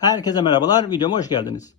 Herkese merhabalar, videoma hoş geldiniz.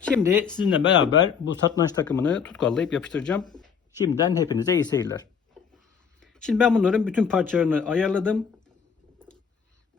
Şimdi sizinle beraber bu satranç takımını tutkallayıp yapıştıracağım. Şimdiden hepinize iyi seyirler. Şimdi ben bunların bütün parçalarını ayarladım.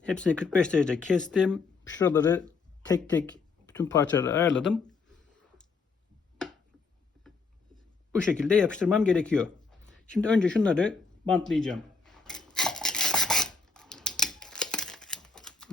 Hepsini 45 derece kestim. Şuraları tek tek bütün parçaları ayarladım. Bu şekilde yapıştırmam gerekiyor. Şimdi önce şunları bantlayacağım.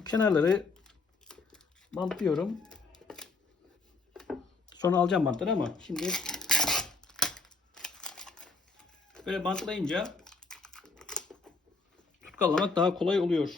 Kenarları bantlıyorum. Sonra alacağım bantları ama şimdi böyle bantlayınca tutkalamak daha kolay oluyor.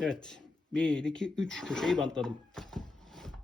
Evet. 1, 2, 3 köşeyi bantladım.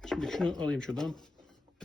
Şimdi şunu alayım şuradan.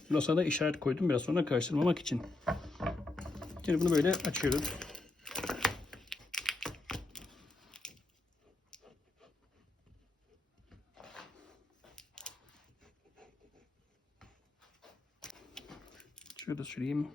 Burasına da işaret koydum biraz sonra karıştırmamak için. Şimdi bunu böyle açıyoruz. Şurada süreyim.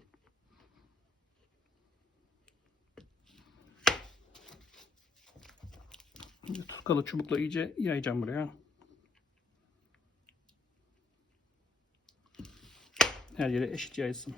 Şimdi Tutkalı çubukla iyice yayacağım buraya. Her yere eşit yaysın.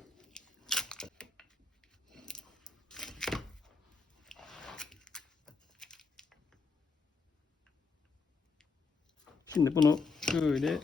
Şimdi bunu böyle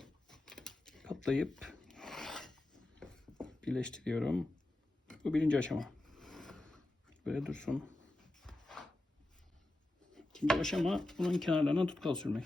katlayıp birleştiriyorum. Bu birinci aşama. Böyle dursun. İkinci aşama bunun kenarlarına tutkal sürmek.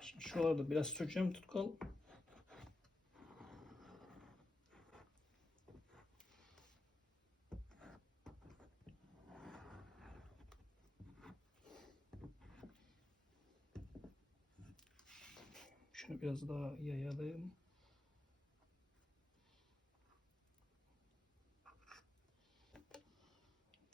Şimdi şuralarda biraz süreceğim tutkal. Şunu biraz daha yayalım.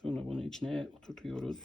Sonra bunu içine oturtuyoruz.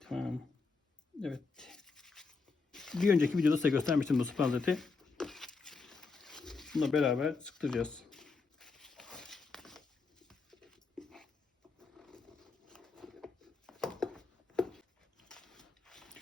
Tamam. Evet. Bir önceki videoda size göstermiştim bu spanzeti. Bununla beraber sıktıracağız.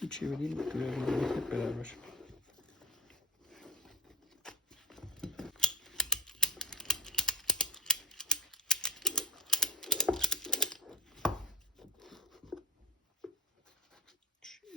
Şu çevireyim görelim hep beraber.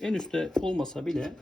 En üstte olmasa bile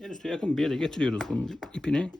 en üste yakın bir yere getiriyoruz bunun ipini.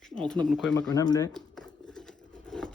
Şunun altına bunu koymak önemli.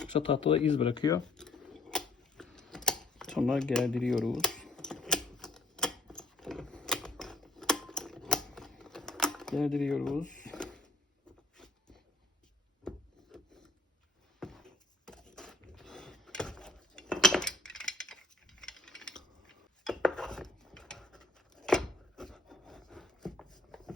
Yoksa tahtada iz bırakıyor. Sonra gerdiriyoruz. Gerdiriyoruz.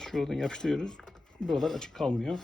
Şuradan yapıştırıyoruz. Buralar açık kalmıyor.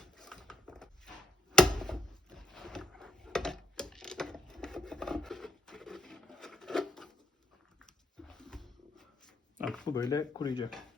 Bak, bu böyle kuruyacak.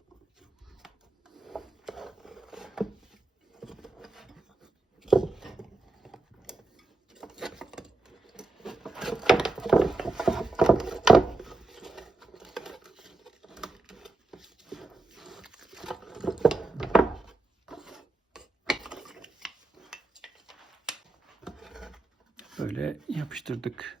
Böyle yapıştırdık.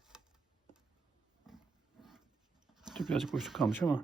Birazcık boşluk kalmış ama.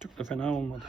Çok da fena olmadı.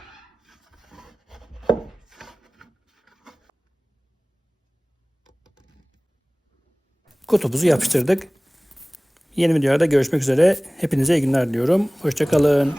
kutumuzu yapıştırdık. Yeni videolarda görüşmek üzere. Hepinize iyi günler diliyorum. Hoşçakalın.